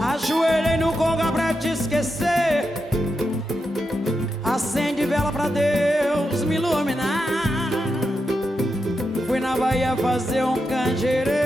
Ajoelhei no conga pra te esquecer. Acende vela pra Deus me iluminar. Fui na Bahia fazer um canjereu.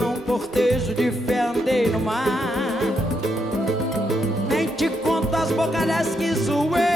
Num cortejo de fé andei no mar. Nem te conto as bocalhas que zoei.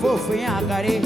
Cafofo em acaré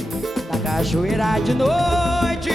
Da cachoeira de noite.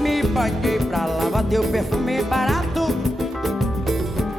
Me banhei pra lá, bateu perfume barato.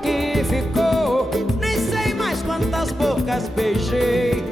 E ficou, nem sei mais quantas bocas beijei.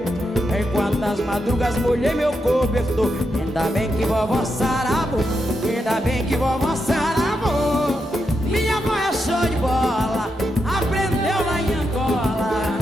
Enquanto as madrugas molhei meu cobertor. Ainda bem que vovó sarabou Ainda bem que vovó sarabou. Minha avó é show de bola Aprendeu lá em Angola.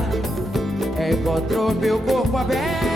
Encontrou meu corpo aberto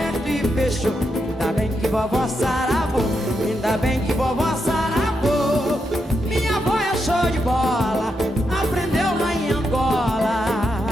fechou Ainda bem que vovó saravou Ainda bem que vovó saravou Minha avó é show de bola Aprendeu lá em Angola.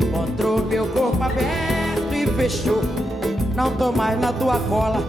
Encontrou meu corpo aberto e fechou. Não tô mais na tua cola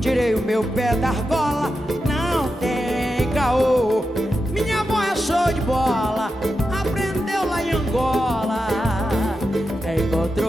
Tirei o meu pé da argola. Não tem caô. Minha avó é show de bola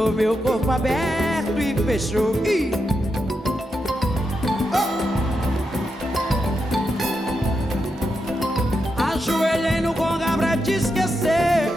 Encontrou meu corpo aberto e fechou. Ih! Oh! Ajoelhei no conga pra te esquecer.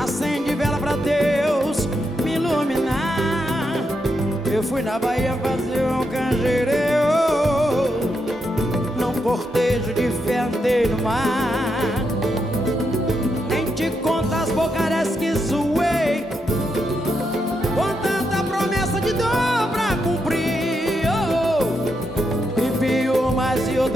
Acende vela pra Deus me iluminar. Eu fui na Bahia fazer um canjereu. Num cortejo de fé andei no mar. Nem te conto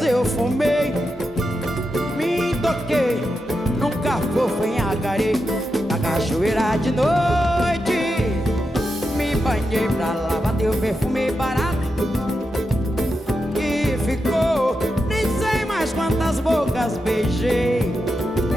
e outras eu fumei Me toquei num cafofo em acaré Na cachoeira de noite Me banhei pra lá, bateu perfume barato que ficou. Nem sei mais quantas bocas beijei.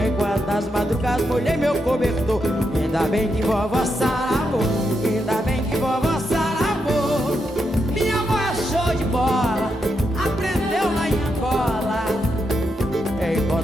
Enquanto as madrugas molhei meu cobertor. Ainda bem que vovó saravou.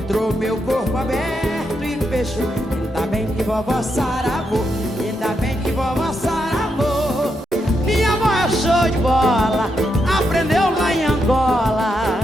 Encontrou meu corpo aberto e fechou. Ainda bem que vovó saravou. Ainda bem que vovó saravou. Minha avó é show de bola, aprendeu lá em Angola.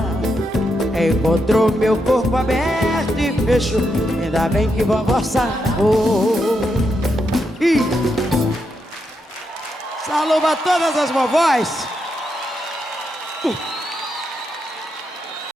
Encontrou meu corpo aberto e fechou. Ainda bem que vovó sarou. Ih! Saluba todas as vovós. Uh.